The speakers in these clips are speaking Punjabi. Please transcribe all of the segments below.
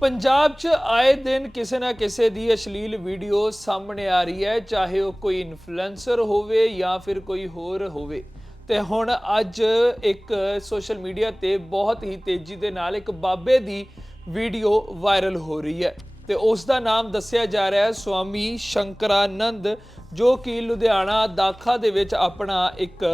ਪੰਜਾਬ 'ਚ ਆਏ ਦਿਨ ਕਿਸੇ ਨਾ ਕਿਸੇ ਦੀ ਅਸ਼ਲੀਲ ਵੀਡੀਓ ਸਾਹਮਣੇ ਆ ਰਹੀ ਹੈ, ਚਾਹੇ ਉਹ ਕੋਈ ਇਨਫਲੂਐਂਸਰ ਹੋਵੇ ਜਾਂ ਫਿਰ ਕੋਈ ਹੋਰ ਹੋਵੇ। ਤੇ ਹੁਣ ਅੱਜ ਇੱਕ ਸੋਸ਼ਲ ਮੀਡੀਆ ਤੇ ਬਹੁਤ ਹੀ ਤੇਜ਼ੀ ਦੇ ਨਾਲ ਇੱਕ ਬਾਬੇ ਦੀ ਵੀਡੀਓ ਵਾਇਰਲ ਹੋ ਰਹੀ ਹੈ। ਤੇ ਉਸ ਦਾ ਨਾਮ ਦੱਸਿਆ ਜਾ ਰਿਹਾ ਹੈ ਸਵਾਮੀ ਸ਼ੰਕਰਾਨੰਦ, ਜੋ ਕਿ ਲੁਧਿਆਣਾ ਦਾਖਾ ਦੇ ਵਿੱਚ ਆਪਣਾ ਇੱਕ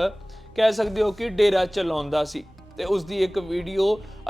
ਕਹਿ ਸਕਦੇ ਹੋ ਕਿ ਡੇਰਾ ਚਲਾਉਂਦਾ ਸੀ। ਤੇ ਉਸ ਦੀ ਇੱਕ ਵੀਡੀਓ,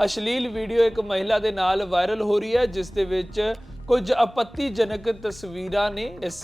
ਅਸ਼ਲੀਲ ਵੀਡੀਓ ਇੱਕ ਮਹਿਲਾ ਦੇ ਨਾਲ ਵਾਇਰਲ ਹੋ ਰਹੀ ਹੈ, ਜਿਸ ਦੇ ਵਿੱਚ ਕੁਝ ਆਪੱਤੀਜਨਕ ਤਸਵੀਰਾਂ ਨੇ ਇਸ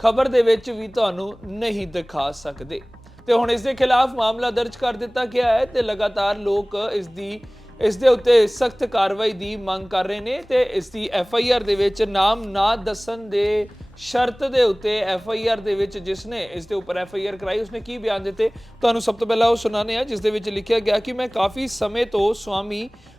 ਖਬਰ ਦੇ ਵਿੱਚ ਵੀ ਤੁਹਾਨੂੰ ਨਹੀਂ ਦਿਖਾ ਸਕਦੇ। ਤੇ ਹੁਣ ਇਸ ਦੇ ਖਿਲਾਫ ਮਾਮਲਾ ਦਰਜ ਕਰ ਦਿੱਤਾ ਗਿਆ ਹੈ ਤੇ ਲਗਾਤਾਰ ਲੋਕ ਇਸ ਦੀ, ਇਸ ਦੇ ਉੱਤੇ ਸਖਤ ਕਾਰਵਾਈ ਦੀ ਮੰਗ ਕਰ ਰਹੇ ਨੇ ਤੇ ਇਸ ਦੀ ਐਫ ਆਈ ਆਰ ਦੇ ਵਿੱਚ ਨਾਮ ਨਾ ਦੱਸਣ ਦੇ ਸ਼ਰਤ ਦੇ ਉੱਤੇ ਐਫ ਆਈ ਆਰ ਦੇ ਵਿੱਚ ਜਿਸ ਨੇ, ਇਸ ਦੇ ਉੱਪਰ ਐਫ ਆਈ ਆਰ ਕਰਾਈ, ਉਸਨੇ ਕੀ ਬਿਆਨ ਦਿੱਤੇ? ਤੁਹਾਨੂੰ ਸਭ ਤੋਂ ਪਹਿਲਾਂ ਉਹ ਸੁਣਾਣੇ ਆ ਜਿਸ ਦੇ ਵਿੱਚ ਲਿਖਿਆ ਗਿਆ ਕਿ ਮੈਂ ਕਾਫੀ ਸਮੇਂ ਤੋਂ ਸਵਾਮੀ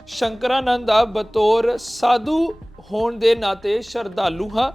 ਸ਼ੰਕਰਾਨੰਦ ਦਾ ਬਤੌਰ ਸਾਧੂ ਹੋਣ ਦੇ ਨਾਤੇ ਸ਼ਰਧਾਲੂ ਹਾਂ।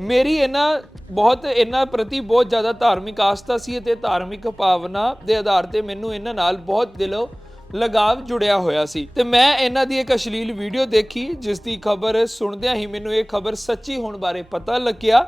ਮੇਰੀ ਇਹਨਾਂ, ਬਹੁਤ ਇਹਨਾਂ ਪ੍ਰਤੀ ਬਹੁਤ ਜ਼ਿਆਦਾ ਧਾਰਮਿਕ ਆਸਥਾ ਸੀ ਅਤੇ ਧਾਰਮਿਕ ਭਾਵਨਾ ਦੇ ਆਧਾਰ ਤੇ ਮੈਨੂੰ ਇਹਨਾਂ ਨਾਲ ਬਹੁਤ ਦਿਲੋਂ ਲਗਾਵ ਜੁੜਿਆ ਹੋਇਆ ਸੀ। ਤੇ ਮੈਂ ਇਹਨਾਂ ਦੀ ਇੱਕ ਅਸ਼ਲੀਲ ਵੀਡੀਓ ਦੇਖੀ, ਜਿਸ ਦੀ ਖਬਰ ਸੁਣਦਿਆਂ ਹੀ ਮੈਨੂੰ ਇਹ ਖਬਰ ਸੱਚੀ ਹੋਣ ਬਾਰੇ ਪਤਾ ਲੱਗਿਆ।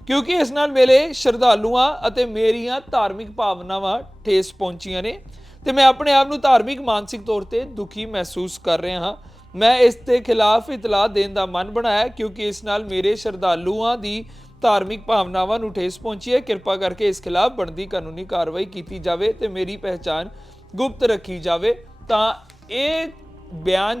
ਕਿਉਂਕਿ ਇਸ ਨਾਲ ਮੇਰੇ ਸ਼ਰਧਾਲੂਆਂ ਅਤੇ ਮੇਰੀਆਂ ਧਾਰਮਿਕ ਭਾਵਨਾਵਾਂ ਠੇਸ ਪਹੁੰਚੀਆਂ ਨੇ ਤੇ ਮੈਂ ਆਪਣੇ ਆਪ ਨੂੰ ਧਾਰਮਿਕ ਮਾਨਸਿਕ ਤੌਰ ਤੇ ਦੁਖੀ ਮਹਿਸੂਸ ਕਰ ਰਿਹਾ ਹਾਂ। ਮੈਂ ਇਸ ਦੇ ਖਿਲਾਫ ਇਤਲਾਹ ਦੇਣ ਦਾ ਮਨ ਬਣਾਇਆ, ਕਿਉਂਕਿ ਇਸ ਨਾਲ ਮੇਰੇ ਸ਼ਰਧਾਲੂਆਂ ਦੀ ਧਾਰਮਿਕ ਭਾਵਨਾਵਾਂ ਨੂੰ ਠੇਸ ਪਹੁੰਚੀ ਹੈ। ਕਿਰਪਾ ਕਰਕੇ ਇਸ ਖਿਲਾਫ ਬਣਦੀ ਕਾਨੂੰਨੀ ਕਾਰਵਾਈ ਕੀਤੀ ਜਾਵੇ ਤੇ ਮੇਰੀ ਪਹਿਚਾਨ ਗੁਪਤ ਰੱਖੀ ਜਾਵੇ। ਤਾਂ ਇਹ ਬਿਆਨ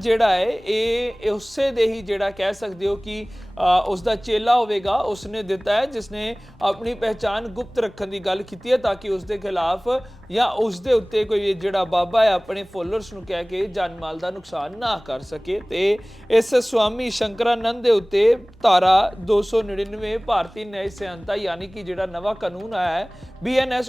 ਜਿਹੜਾ ਹੈ ਇਹ ਉਸੇ ਦੇ ਹੀ ਜਿਹੜਾ ਕਹਿ ਸਕਦੇ ਹੋ ਕਿ ਅ, ਉਸ ਦਾ ਚੇਲਾ ਹੋਵੇਗਾ ਉਸਨੇ ਦਿੱਤਾ ਹੈ ਜਿਸਨੇ ਆਪਣੀ ਪਹਿਚਾਨ ਗੁਪਤ ਰੱਖਣ ਦੀ ਗੱਲ ਕੀਤੀ ਹੈ ਤਾਂ ਕਿ ਉਸ ਦੇ ਖਿਲਾਫ ਜਾਂ ਉਸ ਦੇ ਉੱਤੇ ਕੋਈ ਜਿਹੜਾ ਬਾਬਾ ਹੈ ਆਪਣੇ ਫੋਲੋਅਰਸ ਨੂੰ ਕਹਿ ਕੇ ਜਾਨ ਮਾਲ ਦਾ ਨੁਕਸਾਨ ਨਾ ਕਰ ਸਕੇ। ਤੇ ਇਸ ਸਵਾਮੀ ਸ਼ੰਕਰਾਨੰਦ ਦੇ ਉੱਤੇ ਧਾਰਾ 299 ਭਾਰਤੀ ਨਿਆਂ ਸੰਹਿਤਾ ਯਾਨੀ ਕਿ ਜਿਹੜਾ ਨਵਾਂ ਕਾਨੂੰਨ ਆਇਆ ਹੈ ਬੀਐਨਐਸ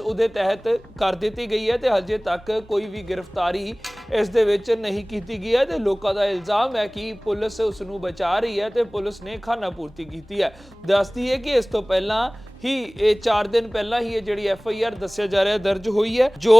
ਉਹਦੇ ਤਹਿਤ ਕਰ ਦਿੱਤੀ ਗਈ ਹੈ ਤੇ ਹਜੇ ਤੱਕ ਕੋਈ ਵੀ ਗ੍ਰਿਫਤਾਰੀ ਇਸ ਦੇ ਵਿੱਚ ਨਹੀਂ ਕੀਤੀ ਗਈ ਹੈ ਤੇ ਲੋਕਾਂ ਦਾ ਇਲਜ਼ਾਮ ਹੈ ਕਿ ਪੁਲਿਸ ਉਸ ਨੂੰ ਬਚਾ ਰਹੀ ਹੈ ਤੇ ਪੁਲਿਸ ਨੇ ਖਾਨਾਪੂਰਤੀ ਕੀਤੀ ਹੈ। ਦੱਸਦੀ ਹੈ ਕਿ ਇਸ ਤੋਂ ਪਹਿਲਾਂ ਹੀ ਇਹ 4 ਦਿਨ ਪਹਿਲਾਂ ਹੀ ਇਹ ਜਿਹੜੀ ਐਫ ਆਈ ਆਰ ਦੱਸਿਆ ਜਾ ਰਿਹਾ, ਦਰਜ ਹੋਈ ਹੈ, ਜੋ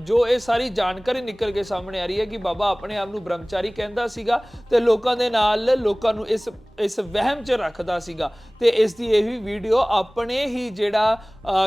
ਜੋ ਇਹ ਸਾਰੀ ਜਾਣਕਾਰੀ ਨਿਕਲ ਕੇ ਸਾਹਮਣੇ ਆ ਰਹੀ ਹੈ ਕਿ ਬਾਬਾ ਆਪਣੇ ਆਪ ਨੂੰ ਬ੍ਰਹਮਚਾਰੀ ਕਹਿੰਦਾ ਸੀਗਾ ਤੇ ਲੋਕਾਂ ਦੇ ਨਾਲ ਲੋਕਾਂ ਨੂੰ ਇਸ ਇਸ ਵਹਿਮ 'ਚ ਰੱਖਦਾ ਸੀਗਾ। ਤੇ ਇਸ ਦੀ ਇਹ ਵੀ ਵੀਡੀਓ ਆਪਣੇ ਹੀ ਜਿਹੜਾ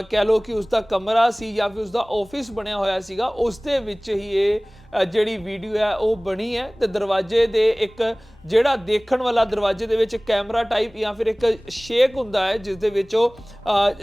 ਕਹਿ ਲੋ ਕਿ ਉਸ ਦਾ ਕਮਰਾ ਸੀ ਜਾਂ ਫਿਰ ਉਸ ਦਾ ਆਫਿਸ ਬਣਿਆ ਹੋਇਆ ਸੀਗਾ, ਉਸ ਦੇ ਵਿੱਚ ਹੀ ਇਹ ਜਿਹੜੀ ਵੀਡੀਓ ਹੈ ਉਹ ਬਣੀ ਹੈ। ਤੇ ਦਰਵਾਜ਼ੇ ਦੇ ਇੱਕ ਜਿਹੜਾ ਦੇਖਣ ਵਾਲਾ ਦਰਵਾਜ਼ੇ ਦੇ ਵਿੱਚ ਕੈਮਰਾ ਟਾਈਪ ਜਾਂ ਫਿਰ ਇੱਕ ਸ਼ੇਕ ਹੁੰਦਾ ਹੈ, ਜਿਸ ਦੇ ਵਿੱਚ ਉਹ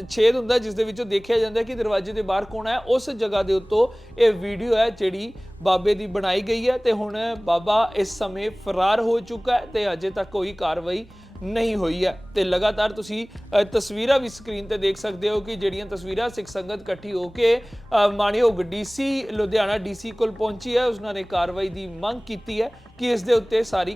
ਛੇਦ ਹੁੰਦਾ ਜਿਸ ਦੇ ਵਿੱਚੋਂ ਦੇਖਿਆ ਜਾਂਦਾ ਕਿ ਦਰਵਾਜ਼ੇ ਦੇ ਬਾਹਰ ਕੌਣ ਹੈ ਉਸ ਜਗ੍ਹਾ ਦੇ ਉੱਤੋਂ ਇਹ ਵੀਡੀਓ ਹੈ ਜਿਹੜੀ ਬਾਬੇ ਦੀ ਬਣਾਈ ਗਈ ਹੈ ਤੇ ਹੁਣ ਬਾਬਾ ਇਸ ਸਮੇਂ ਫਰਾਰ ਹੋ ਚੁੱਕਾ ਹੈ ਤੇ ਅਜੇ ਤੱਕ ਕੋਈ ਕਾਰਵਾਈ ਨਹੀਂ ਹੋਈ ਹੈ। ਤੇ ਲਗਾਤਾਰ ਤੁਸੀਂ ਤਸਵੀਰਾਂ ਵੀ ਸਕਰੀਨ ਤੇ ਦੇਖ ਸਕਦੇ ਹੋ ਕਿ ਜਿਹੜੀਆਂ ਤਸਵੀਰਾਂ ਸਿੱਖ ਸੰਗਤ ਇਕੱਠੀ ਹੋ ਕੇ ਅ, ਮਾਣਯੋਗ ਡੀਸੀ ਲੁਧਿਆਣਾ ਡੀਸੀ ਕੋਲ ਪਹੁੰਚੀ ਹੈ ਉਹਨਾਂ ਨੇ ਕਾਰਵਾਈ ਦੀ ਮੰਗ ਕੀਤੀ ਹੈ ਕਿ ਇਸ ਦੇ ਉੱਤੇ ਸਾਰੀ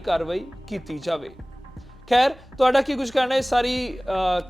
ਕਾਰਵਾਈ ਕੀਤੀ ਜਾਵੇ। ਖੈਰ, ਤੁਹਾਡਾ ਕੀ ਕੁਝ ਕਹਿਣਾ ਇਸ ਸਾਰੀ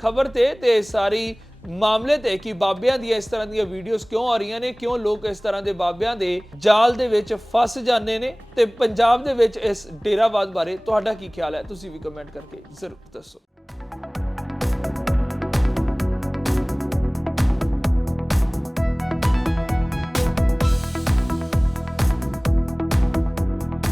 ਖਬਰ ਤੇ ਤੇ ਸਾਰੀ ਮਾਮਲੇ ਤੇ ਕਿ ਬਾਬਿਆਂ ਦੀਆਂ ਇਸ ਤਰ੍ਹਾਂ ਦੀਆਂ ਵੀਡੀਓਜ਼ ਕਿਉਂ ਆ ਰਹੀਆਂ ਨੇ, ਕਿਉਂ ਲੋਕ ਇਸ ਤਰ੍ਹਾਂ ਦੇ ਬਾਬਿਆਂ ਦੇ ਜਾਲ ਦੇ ਵਿੱਚ ਫਸ ਜਾਂਦੇ ਨੇ ਤੇ ਪੰਜਾਬ ਦੇ ਵਿੱਚ ਇਸ ਡੇਰਾਵਾਦ ਬਾਰੇ ਤੁਹਾਡਾ ਕੀ ਖਿਆਲ ਹੈ? ਤੁਸੀਂ ਵੀ ਕਮੈਂਟ ਕਰਕੇ ਜ਼ਰੂਰ ਦੱਸੋ।